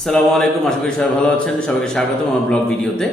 আসসালামু আলাইকুম, আশা করি সবাই ভালো আছেন। সবাইকে স্বাগতম আমার ব্লগ ভিডিওতে।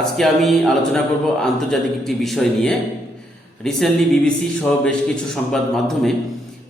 আজকে আমি আলোচনা করব আন্তর্জাতিক একটি বিষয় নিয়ে। রিসেন্টলি বিবিসি সহ বেশ কিছু সংবাদ মাধ্যমে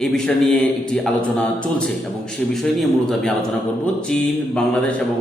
এই বিষয় নিয়ে একটি আলোচনা চলছে এবং সে বিষয় নিয়ে মূলত আমি আলোচনা করব। চীন, বাংলাদেশ এবং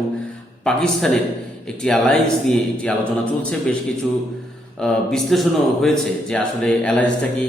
পাকিস্তানের একটি অ্যালায়েন্স নিয়ে একটি আলোচনা চলছে। বেশ কিছু বিশ্লেষণও হয়েছে যে আসলে অ্যালায়েন্সটা কি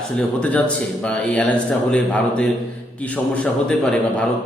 আসলে হতে যাচ্ছে বা এই অ্যালায়েন্সটা হলে ভারতের কি সমস্যা হতে পারে বা ভারত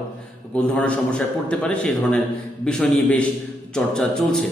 কোন ধরনের সমস্যায় পড়তে পারে, সেই ধরনের বিষয় নিয়ে বেশ চর্চা চলছে।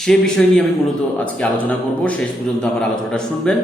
সে বিষয় নিয়ে আমি মূলত আজকে আলোচনা করব। শেষ পর্যন্ত আমার আলোচনাটা শুনবেন।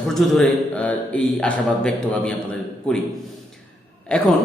ধৈর্য ধরে এই আশাবাদ ব্যক্ত আমি আপনাদের করি। এখন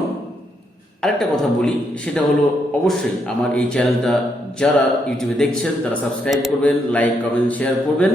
আরেকটা কথা বলি, সেটা হলো অবশ্যই আমার এই চ্যানেলটা যারা ইউটিউবে দেখছেন, তারা সাবস্ক্রাইব করবেন, লাইক, কমেন্ট, শেয়ার করবেন।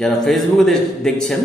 যারা ফেসবুকে দেখছেন,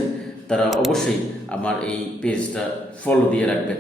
তারা অবশ্যই আমার এই পেজটা ফলো দিয়ে রাখবেন।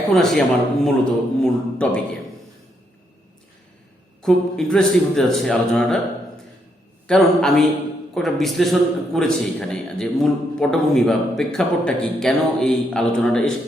এখন আসি আমার মূলত মূল টপিকে খুব ইন্টারেস্টিং হতে যাচ্ছে আলোচনাটা, কারণ আমি কয়েকটা বিশ্লেষণ করেছি এখানে যে মূল পটভূমি বা প্রেক্ষাপটটা কি, কেন এই আলোচনাটা এস-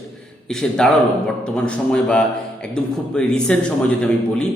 দাঁড়াল বর্তমান সময় বা একদম খুব রিসেন্ট সময় যদি আমি বলি,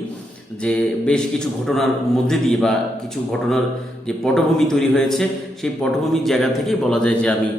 যে বেশ কিছু ঘটনার মধ্যে দিয়ে বা কিছু ঘটনার যে পটভূমি তৈরি হয়েছে, সেই পটভূমির জায়গা থেকেই বলা যায় যে আমি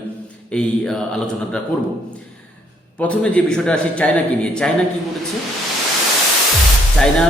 এই আলোচনাটা করব। প্রথমে যে বিষয়টা আসে চায়নাকে নিয়ে, চায়না কি করেছে? চায়না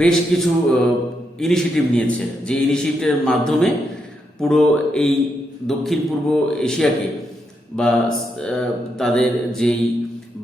বেশ কিছু ইনিশিয়েটিভ নিয়েছে। যে ইনিশিয়েটিভের মাধ্যমে পুরো এই দক্ষিণ পূর্ব এশিয়াকে বা তাদের যেই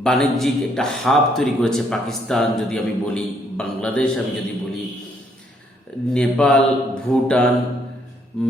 বাণিজ্যিক একটা হাব তৈরি করেছে পাকিস্তান, যদি আমি বলি, বাংলাদেশ, আমি যদি বলি, নেপাল, ভুটান,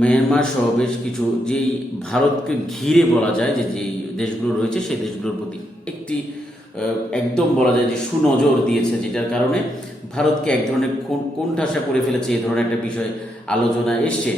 মিয়ানমার সহ বেশ কিছু, যেই ভারতকে ঘিরে বলা যায়, যে যেই দেশগুলো রয়েছে, সেই দেশগুলোর প্রতি একটি একদম বলা যায় যে সুনজর দিয়েছে, যেটার কারণে ভারতকে এক ধরনের কোণঠাসা করে ফেলেছে এই ধরনের একটা বিষয় আলোচনা এসছে।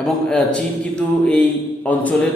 এবং চীন কিন্তু এই অঞ্চলের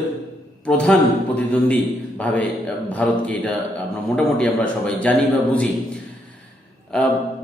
প্রধান প্রতিদ্বন্দ্বী ভাবে ভারতকে এটা আমরা মোটামুটি আমরা সবাই জানি বা বুঝি।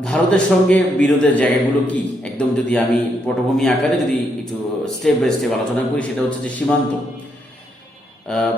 ভারতের সঙ্গে বিরোধের জায়গাগুলো কি? একদম যদি আমি পটভূমি আকারে যদি একটু স্টেপ বাই স্টেপ আলোচনা করি, সেটা হচ্ছে যে সীমান্ত।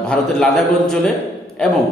ভারতের লাদাখ অঞ্চলে এবং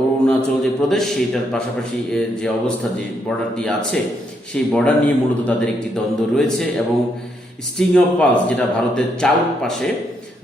অরুণাচল যে প্রদেশ, সেটার পাশাপাশি যে অবস্থা, যে বর্ডারটি আছে, সেই বর্ডার নিয়ে মূলত তাদের একটি দ্বন্দ্ব রয়েছে এবং স্টিং অফ পালস যেটা ভারতের চাল পাশে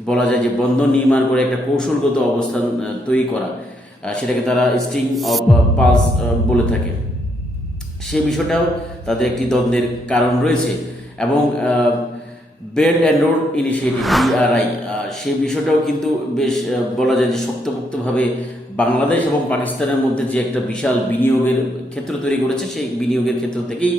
বলা যায় যে বন্ধন নির্মাণ করে একটা কৌশলগত অবস্থান তৈরি করা সেটাকে তারা স্টিং অফ পালস বলে থাকে। সে বিষয়টাও তাদের একটি দ্বন্দ্বের কারণ রয়েছে এবং belt and road initiative BRI সেই বিষয়টাও কিন্তু বেশ বলা যায় যে শক্তপোক্তভাবে বাংলাদেশ এবং পাকিস্তানের মধ্যে যে একটা বিশাল বিনিয়োগের ক্ষেত্র তৈরি করেছে, সেই বিনিয়োগের ক্ষেত্র থেকেই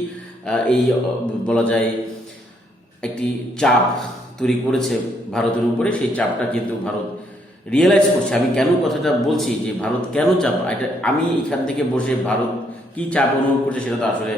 এই বলা যায় একটি চাপ তৈরি করেছে ভারতের উপরে। সেই চাপটা কিন্তু ভারত রিয়েলাইজ করছে। আমি কেন কথাটা বলছি যে ভারত কেন চাপ? এটা আমি এখান থেকে বসে ভারত কি চাপ অনুভব করছে সেটা তো আসলে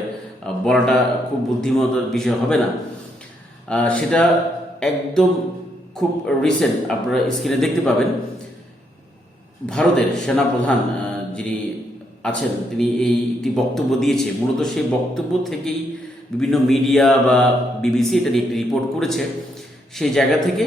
বলাটা খুব বুদ্ধিমত্তার বিষয় হবে না। সেটা একদম খুব রিসেন্ট আপনারা স্ক্রিনে দেখতে পাবেন। ভারতের সেনাপ্রধান যিনি আছেন, তিনি এই একটি বক্তব্য দিয়েছে। মূলত সেই বক্তব্য থেকেই বিভিন্ন মিডিয়া বা বিবিসি এটা নিয়ে একটি রিপোর্ট করেছে। সেই জায়গা থেকে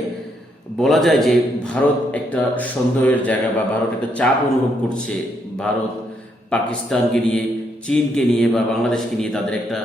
বলা যায় যে ভারত একটা সন্দেহের জায়গা বা ভারত একটা চাপ অনুভব করছে। ভারত পাকিস্তানকে নিয়ে, চীনকে নিয়ে বা বাংলাদেশকে নিয়ে তাদের একটা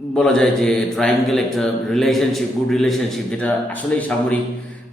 বলা যায় যে ট্রায়াঙ্গেল একটা রিলেশনশিপ গুড রিলেশনশিপ যেটা আসলেই সামরিক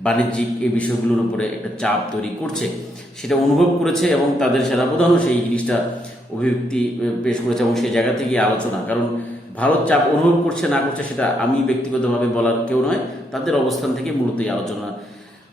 বাণিজ্যিক এই বিষয়গুলোর উপরে একটা চাপ তৈরি করছে। সেটা অনুভব করেছে এবং তাদের সেনাপ্রধানও সেই জিনিসটা অভিব্যক্তি পেশ করেছে এবং সেই জায়গা থেকে আলোচনা। কারণ ভারত চাপ অনুভব করছে, না করছে, সেটা আমি ব্যক্তিগতভাবে বলার কেউ নয়। তাদের অবস্থান থেকে মূলত আলোচনা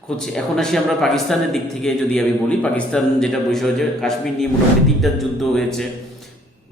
হচ্ছে। এখন আসি আমরা পাকিস্তানের দিক থেকে। যদি আমি বলি, পাকিস্তান যেটা বিষয় যে কাশ্মীর নিয়ে মোটামুটি তিনটা যুদ্ধ হয়েছে।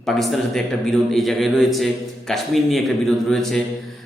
পাকিস্তানের সাথে একটা বিরোধ এই জায়গায় রয়েছে, কাশ্মীর নিয়ে একটা বিরোধ রয়েছে,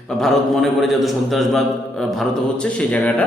বা ভারত মনে করে যত সন্ত্রাসবাদ ভারতে হচ্ছে সেই জায়গাটা।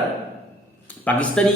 পাকিস্তানি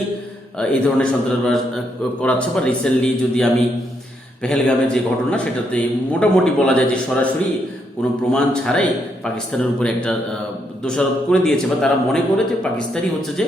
এই ধরনের সন্ত্রাসবাদ করাচ্ছে, বা রিসেন্টলি যদি আমি পেহেলগামে যে ঘটনা, সেটাতে মোটামুটি বলা যায় যে সরাসরি কোনো প্রমাণ ছাড়াই পাকিস্তানের উপরে একটা দোষারোপ করে দিয়েছে, বা তারা মনে করে যে পাকিস্তানই হচ্ছে যে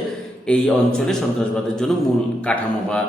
এই অঞ্চলে সন্ত্রাসবাদের জন্য মূল কাঠামো বা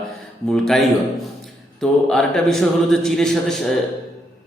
মূল কারিগর। তো আরেকটা বিষয় হলো যে চীনের সাথে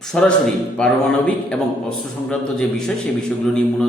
সরাসরি পারমাণবিক এবং অস্ত্র সংক্রান্ত যে বিষয়, সেই বিষয়গুলো নিয়ে মূল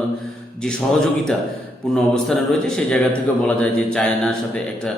যে সহযোগিতা পূর্ণ অবস্থানে রয়েছে, সেই জায়গা থেকে বলা যায় যে চায়নার সাথে একটা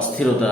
অস্থিরতা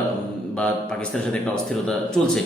বা পাকিস্তানের সাথে একটা অস্থিরতা চলছে।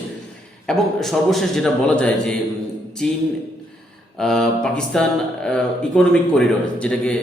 এবং সর্বশেষ যেটা বলা যায় যে চীন পাকিস্তান ইকোনমিক করিডোর যেটাকে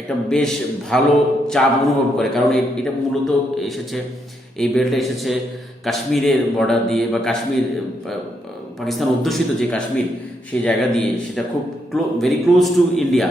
একটা বেশ ভালো চাপ অনুভব করে। কারণ এটা মূলত এসেছে, এই বেলটা এসেছে কাশ্মীরের বর্ডার দিয়ে বা কাশ্মীর পাকিস্তান অধ্যুষিত যে কাশ্মীর, সেই জায়গা দিয়ে, সেটা খুব ভেরি ক্লোজ টু ইন্ডিয়া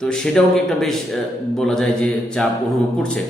তো সেটাও একটা বেশ বলা যায় যে চাপ অনুভব করছে।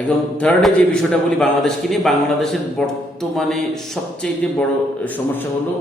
একদম থার্ডে যে বিষয়টা বলি বাংলাদেশকে নিয়ে, বাংলাদেশের বর্তমানে সবচাইতে বড় সমস্যা হলো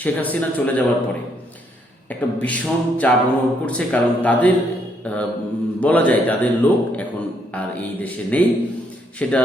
শেখ হাসিনা চলে যাওয়ার পরে। একটা ভীষণ চাপ অনুভব করছে, কারণ তাদের বলা যায় তাদের লোক এখন আর এই দেশে নেই। সেটা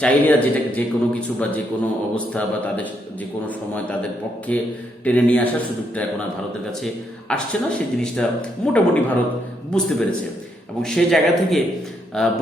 চাইলে আর যেটা যে কোনো কিছু বা যে কোনো অবস্থা বা তাদের, যে কোনো সময় তাদের পক্ষে টেনে নিয়ে আসার সুযোগটা এখন আর ভারতের কাছে আসছে না। সেই জিনিসটা মোটামুটি ভারত বুঝতে পেরেছে। এবং সেই জায়গা থেকে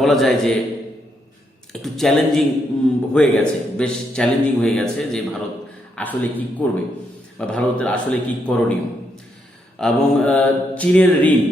বলা যায় যে একটু চ্যালেঞ্জিং হয়ে গেছে। বেশ চ্যালেঞ্জিং হয়ে গেছে যে ভারত আসলে কি করবে বা ভারতের আসলে কি করণীয়। এবং চীনের ঋণ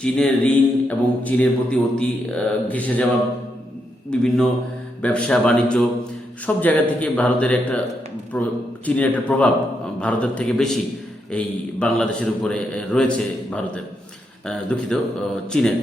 চীনের ঋণ এবং চীনের প্রতি অতি ঘেঁষে যাওয়া বিভিন্ন ব্যবসা, বাণিজ্য, সব জায়গা থেকে ভারতের একটা চীনের একটা প্রভাব ভারতের থেকে বেশি এই বাংলাদেশের উপরে রয়েছে ভারতের দুঃখিত চীনের।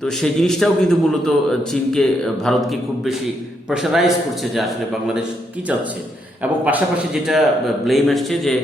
তো সেই জিনিসটাও কিন্তু মূলত চীনকে ভারতকে খুব বেশি প্রেশারাইজ করছে যে আসলে বাংলাদেশ কি চাচ্ছে। এবং পাশাপাশি যেটা ব্লেম আসছে যে,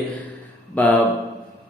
বা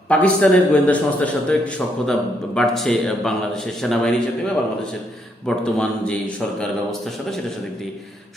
পাকিস্তানের গোয়েন্দা সংস্থার সাথে একটি সক্ষতা বাড়ছে বাংলাদেশের সেনাবাহিনীর সাথে বা বাংলাদেশের বর্তমান যে সরকার ব্যবস্থার সাথে সেটার সাথে একটি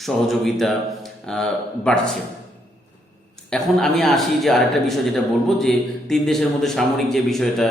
সহযোগিতা বাড়ছে। এখন আমি আসি যে আরেকটা বিষয় যেটা বলব যে তিন দেশের মধ্যে সামরিক যে বিষয়টা,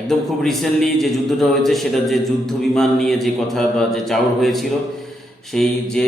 একদম খুব রিসেন্টলি যে যুদ্ধটা হয়েছে সেটা যে যুদ্ধ বিমান নিয়ে যে কথা বা যে চাউর হয়েছিল, সেই যে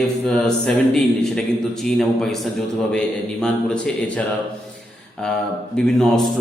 সেভেন্টিন সেটা কিন্তু চীন এবং পাকিস্তান যৌথভাবে নির্মাণ করেছে। এছাড়া বিভিন্ন অস্ত্র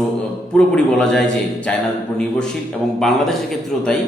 পুরোপুরি বলা যায় যে চায়নার উপর নির্ভরশীল এবং বাংলাদেশের ক্ষেত্রেও তাই।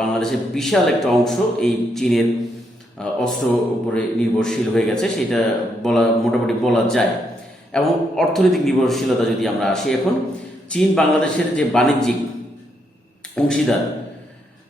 বাংলাদেশের বিশাল একটা অংশ এই চীনের অস্ত্র উপরে নির্ভরশীল হয়ে গেছে, সেটা বলা, মোটামুটি বলা যায়। এবং অর্থনৈতিক নির্ভরশীলতা যদি আমরা আসি এখন, চীন বাংলাদেশের যে বাণিজ্যিক অংশীদার,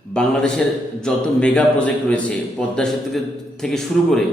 বাংলাদেশের যত মেগা প্রজেক্ট রয়েছে, পদ্মা সেতু থেকে শুরু করে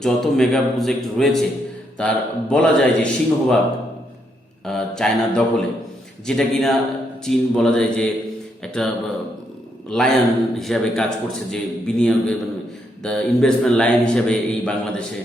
যত মেগা প্রজেক্ট রয়েছে, তার বলা যায় যে সিংহভাগ চায়নার দখলে, যেটা কিনা চীন বলা যায় যে একটা লায়ন হিসাবে কাজ করছে, যে বিনিয়োগ দ্য ইনভেস্টমেন্ট লায়ন হিসাবে এই বাংলাদেশে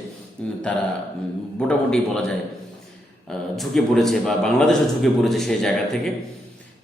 তারা মোটামুটি বলা যায় ঝুঁকে পড়েছে বা বাংলাদেশও ঝুঁকে পড়েছে সেই জায়গা থেকে।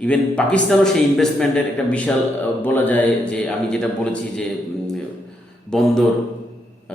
ইভেন পাকিস্তানও সেই ইনভেস্টমেন্টের একটা বিশাল বলা যায় যে, আমি যেটা বলেছি যে বন্দর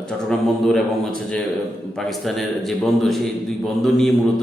চট্টগ্রাম বন্দর এবং হচ্ছে যে পাকিস্তানের যে বন্দর, সেই দুই বন্দর নিয়ে মূলত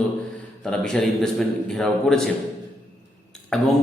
তারা বিশাল ইনভেস্টমেন্ট ঘেরাও করেছে। এবং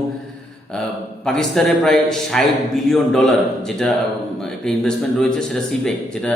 পাকিস্তানে প্রায় ষাট বিলিয়ন ডলার যেটা একটা ইনভেস্টমেন্ট রয়েছে সেটা সিপেক যেটা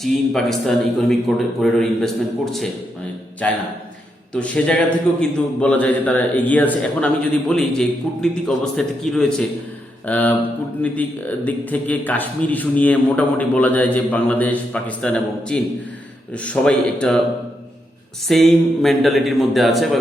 চীন, পাকিস্তান ইকোনমিক করিডোর ইনভেস্টমেন্ট করছে মানে চায়না। তো সে জায়গা থেকেও কিন্তু বলা যায় যে তারা এগিয়ে আছে। এখন আমি যদি বলি যে কূটনীতিক অবস্থাতে কি রয়েছে কূটনীতিক দিক থেকে কাশ্মীর ইস্যু নিয়ে মোটামুটি বলা যায় যে বাংলাদেশ, পাকিস্তান এবং চীন সবাই একটা সেম মেন্টালিটির মধ্যে আছে বা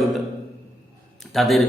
তাদের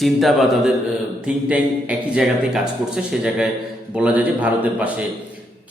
চিন্তা বা তাদের থিঙ্ক ট্যাঙ্ক একই জায়গাতে কাজ করছে, সে জায়গায় বলা যায় যে ভারতের পাশে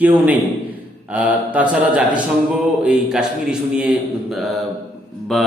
কেউ নেই। তাছাড়া জাতিসংঘ এই কাশ্মীর ইস্যু নিয়ে বা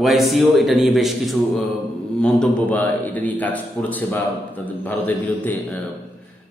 ওয়াইসিও এটা নিয়ে বেশ কিছু মন্তব্য বা এটা নিয়ে কাজ করছে বা তাদের, ভারতের বিরুদ্ধে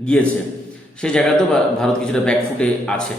গিয়েছে। সেই জায়গাতেও ভারত কিছুটা ব্যাকফুটে আছে।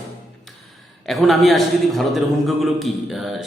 এখন আমি আসি যদি ভারতের ভূমিকাগুলো কি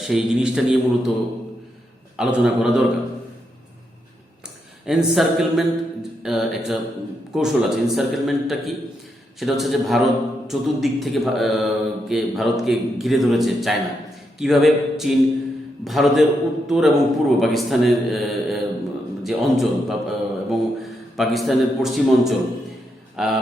সেই জিনিসটা নিয়ে মূলত আলোচনা করা দরকার। এনসার্কেলমেন্ট একটা কৌশল আছে। এনসার্কেলমেন্টটা কি? সেটা হচ্ছে যে ভারত চতুর্দিক থেকে কে, ভারতকে ঘিরে ধরেছে চায়না। কীভাবে? চীন ভারতের উত্তর এবং পূর্ব পাকিস্তানের যে অঞ্চল এবং পাকিস্তানের পশ্চিম অঞ্চল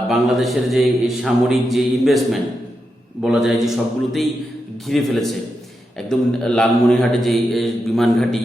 বাংলাদেশের যে সামরিক যে ইনভেস্টমেন্ট বলা যায় যে সবগুলোতেই ঘিরে ফেলেছে। একদম লালমনিরহাটে যে বিমান ঘাঁটি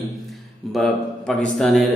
বা পাকিস্তানের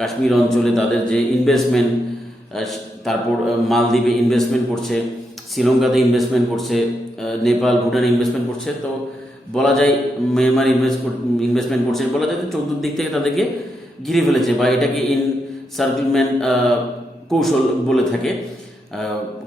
কাশ্মীর অঞ্চলে তাদের যে ইনভেস্টমেন্ট তারপর মালদ্বীপে ইনভেস্টমেন্ট করছে, শ্রীলঙ্কাতে ইনভেস্টমেন্ট করছে নেপাল, ভুটানে ইনভেস্টমেন্ট করছে। তো বলা যায় মিয়ানমার ইনভেস্ট ইনভেস্টমেন্ট করছে, বলা যায় চতুর্দিক থেকে তাদেরকে ঘিরে ফেলেছে বা এটাকে ইন সার্কুলমেন্ট কৌশল বলে থাকে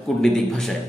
কূটনীতিক ভাষায়।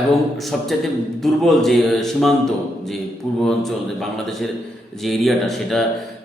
এবং সবচাইতে দুর্বল যে সীমান্ত, যে পূর্ব অঞ্চল, যে বাংলাদেশের যে এরিয়াটা, সেটা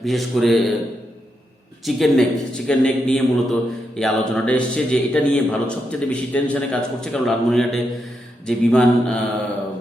বিশেষ করে চিকেন নেক চিকেন নেক নিয়ে মূলত এই আলোচনাটা এসছে যে এটা নিয়ে ভারত সবচেয়ে বেশি টেনশনে কাজ করছে, কারণ লালমনিরহাটে যে বিমান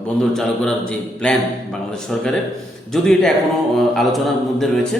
বন্দর চালু করার যে প্ল্যান বাংলাদেশ সরকারের, যদিও এটা এখনও আলোচনার মধ্যে রয়েছে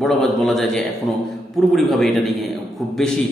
বড় বলা যায় যে এখনও পুরোপুরিভাবে এটা নিয়ে খুব বেশি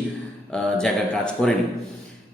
জায়গা কাজ করেনি।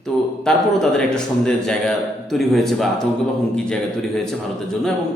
তো তারপরও তাদের একটা সন্দেহের জায়গা তৈরি হয়েছে বা আতঙ্ক বা হুমকির জায়গা তৈরি হয়েছে ভারতের জন্য এবং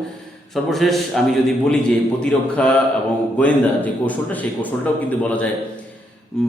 সর্বশেষ আমি যদি বলি যে প্রতিরক্ষা এবং গোয়েন্দা যে কৌশলটা, সেই কৌশলটাও কিন্তু বলা যায়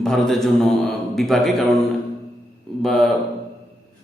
ভারতের জন্য বিপাকে। কারণ, বা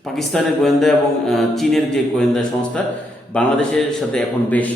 পাকিস্তানের গোয়েন্দা এবং চীনের যে গোয়েন্দা সংস্থা, বাংলাদেশের সাথে এখন বেশ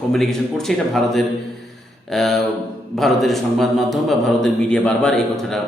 কমিউনিকেশন করছে। এটা ভারতের ভারতের সংবাদ মাধ্যম বা ভারতের মিডিয়া বারবার এই কথাটা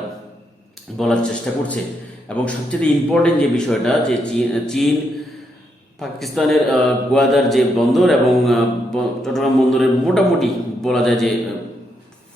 বলার চেষ্টা করছে। এবং সবচেয়ে ইম্পর্টেন্ট যে বিষয়টা, যে চীন পাকিস্তানের গোয়াদার যে বন্দর এবং চট্টগ্রাম বন্দরের মোটামুটি বলা যায় যে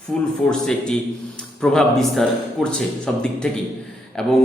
ফুল ফোর্সে একটি প্রভাব বিস্তার করছে সব দিক থেকেই। এবং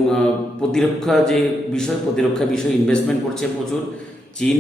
প্রতিরক্ষা যে বিষয়, প্রতিরক্ষা বিষয়ে ইনভেস্টমেন্ট করছে প্রচুর। চীন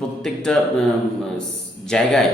প্রত্যেকটা জায়গায়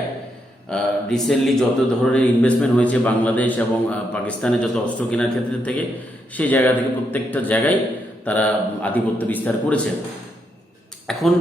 রিসেন্টলি যত ধরনের ইনভেস্টমেন্ট হয়েছে বাংলাদেশ এবং পাকিস্তানে যত অস্ত্র কেনার ক্ষেত্রে থেকে, সেই জায়গা থেকে প্রত্যেকটা জায়গায় তারা আধিপত্য বিস্তার করেছে। এখন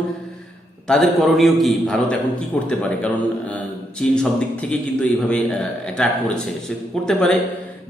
তাদের করণীয় কি? ভারত এখন কি করতে পারে? কারণ চীন সব দিক থেকেই কিন্তু এইভাবে অ্যাটাক করেছে। সে করতে পারে,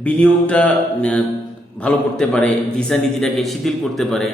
বিনিয়োগটা ভালো করতে পারে ভিসা নীতিটাকে শিথিল করতে পারে,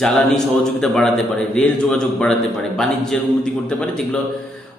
জ্বালানি সহযোগিতা বাড়াতে পারে, রেল যোগাযোগ বাড়াতে পারে, বাণিজ্যের উন্নতি করতে পারে, যেগুলো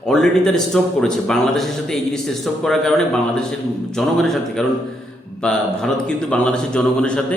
অলরেডি তারা স্টপ করেছে। বাংলাদেশের সাথে এই জিনিসটা স্টপ করার কারণে বাংলাদেশের জনগণের সাথে, কারণ ভারত কিন্তু বাংলাদেশের জনগণের সাথে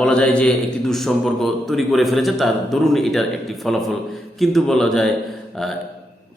বলা যায় যে একটি দুঃসম্পর্ক তৈরি করে ফেলেছে। তার দরুন এটার একটি ফলাফল কিন্তু বলা যায়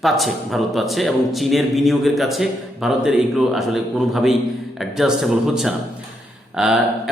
পাচ্ছে, ভারত পাচ্ছে এবং চীনের বিনিয়োগের কাছে ভারতের এগুলো আসলে কোনোভাবেই অ্যাডজাস্টেবল হচ্ছে না।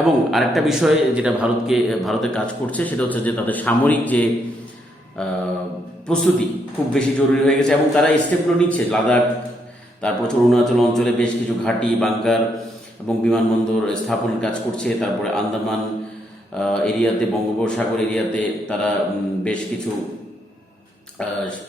এবং আরেকটা বিষয় যেটা ভারতকে, ভারতে কাজ করছে, সেটা হচ্ছে যে তাদের সামরিক যে প্রস্তুতি খুব বেশি জরুরি হয়ে গেছে এবং তারা স্টেপগুলো নিচ্ছে। লাদাখ, তারপর অরুণাচল অঞ্চলে বেশ কিছু ঘাঁটি, বাংকার এবং বিমানবন্দর স্থাপনের কাজ করছে। তারপরে আন্দামান এরিয়াতে, বঙ্গোপসাগর এরিয়াতে তারা বেশ কিছু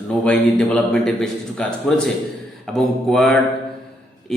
নৌবাহিনীর ডেভেলপমেন্টের বেশ কিছু কাজ করেছে এবং কোয়াড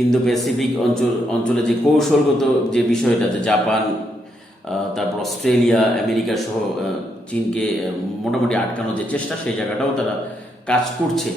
ইন্দো প্যাসিফিক অঞ্চল, অঞ্চলে যে কৌশলগত যে বিষয়টা, যে জাপান তারপর অস্ট্রেলিয়া, আমেরিকা সহ চীনকে মোটামুটি আটকানোর যে চেষ্টা, সেই জায়গাটাও তারা কাজ করছে।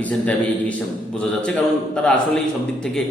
রিসেন্ট টাইমে এই জিনিসটা বোঝা যাচ্ছে, কারণ তারা আসলেই সব দিক থেকে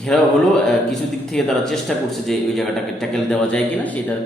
ঘেরাও হলো। কিছু দিক থেকে তারা চেষ্টা করছে যে ওই জায়গাটাকে ট্যাকেল দেওয়া যায় কিনা, সেটার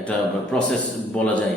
একটা প্রসেস বলা যায়।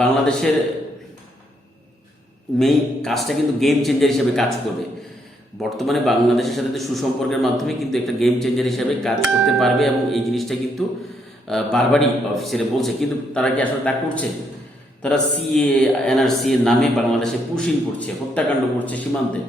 বাংলাদেশের মেইন কাজটা কিন্তু গেম চেঞ্জার হিসেবে কাজ করবে। বর্তমানে বাংলাদেশের সাথে সুসম্পর্কের মাধ্যমে কিন্তু একটা গেম চেঞ্জার হিসেবে কাজ করতে পারবে এবং এই জিনিসটা কিন্তু বারবারই অফিসারে বলছে, কিন্তু তারা কি আসলে তা করছে? তারা সিএ এনআরসি এর নামে বাংলাদেশে পুশিং করছে, হত্যাকাণ্ড করছে সীমান্তে।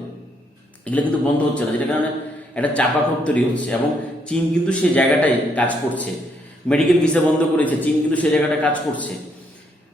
এগুলো কিন্তু বন্ধ হচ্ছে না যেটা কারণে একটা চাপা ক্ষোভ তৈরি হচ্ছে এবং চীন কিন্তু সেই জায়গাটায় কাজ করছে। মেডিকেল ভিসা বন্ধ করেছে চীন কিন্তু সেই জায়গাটা কাজ করছে।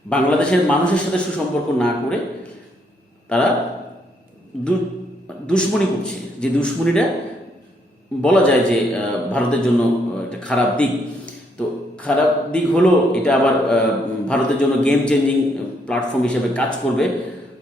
বাংলাদেশের মানুষের সাথে সুসম্পর্ক না করে তারা দুশ্মনী করছে। যে দুশ্মনীটা বলা যায় যে ভারতের জন্য একটা খারাপ দিক। খারাপ দিক হলো এটা আবার ভারতের জন্য গেম চেঞ্জিং প্ল্যাটফর্ম হিসেবে কাজ করবে।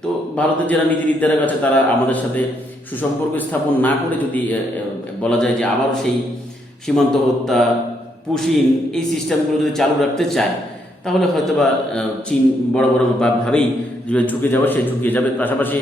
তো ভারতের যারা নীতি নির্ধারক আছে, তারা আমাদের সাথে সুসম্পর্ক স্থাপন না করে যদি বলা যায় যে আবারও সেই সীমান্ত হত্যা, পুশিন এই সিস্টেমগুলো যদি চালু রাখতে চায়, তাহলে হয়তো বা চীন বড় বড় ভাবেই ঝুঁকে যাবে, সে ঝুঁকে যাবে। পাশাপাশি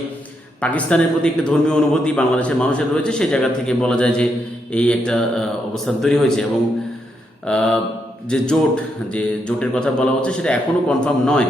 পাকিস্তানের প্রতি একটা ধর্মীয় অনুভূতি বাংলাদেশের মানুষের রয়েছে সেই জায়গা থেকে বলা যায় যে এই একটা অবস্থান তৈরি হয়েছে এবং যে জোট, যে জোটের কথা বলা হচ্ছে, সেটা এখনও কনফার্ম নয়।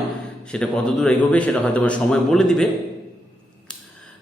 সেটা কতদূর এগোবে, সেটা হয়তো সময় বলে দিবে।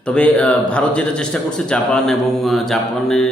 তবে ভারত যেটা চেষ্টা করছে, জাপান এবং জাপানের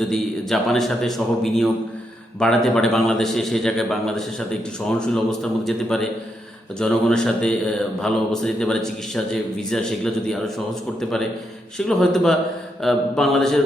যদি জাপানের সাথে সহ বিনিয়োগ বাড়াতে পারে বাংলাদেশে সেই জায়গায় বাংলাদেশের সাথে একটি সহনশীল অবস্থার মধ্যে যেতে পারে। জনগণের সাথে ভালো অবস্থা যেতে পারে, চিকিৎসা, যে ভিসা সেগুলো যদি আরও সহজ করতে পারে, সেগুলো হয়তো বা বাংলাদেশের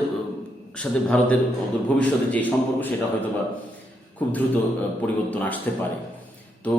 সাথে ভারতের ভবিষ্যতে যে সম্পর্ক, সেটা হয়তো বা খুব দ্রুত পরিবর্তন আসতে পারে। তো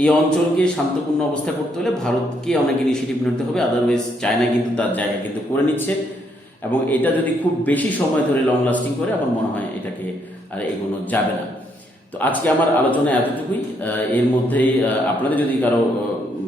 এই অঞ্চলকে শান্তপূর্ণ অবস্থা করতে হলে ভারতকে অনেক ইনিশিয়েটিভ নিতে হবে আদারওয়াইজ চায়না কিন্তু তার জায়গা কিন্তু করে নিচ্ছে। এবং এটা যদি খুব বেশি সময় ধরে লং লাস্টিং করে, আমার মনে হয় এটাকে আর এগোনো যাবে না। তো আজকে আমার আলোচনা এতটুকুই। এর মধ্যেই আপনাদের যদি কারও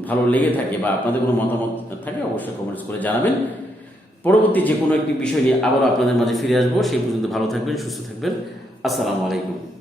ভালো লেগে থাকে বা আপনাদের কোনো মতামত থাকে, অবশ্যই কমেন্টস করে জানাবেন। পরবর্তী যে কোনো একটি বিষয় নিয়ে আবারও আপনাদের মাঝে ফিরে আসব। সেই পর্যন্ত ভালো থাকবেন, সুস্থ থাকবেন। আসসালামু আলাইকুম।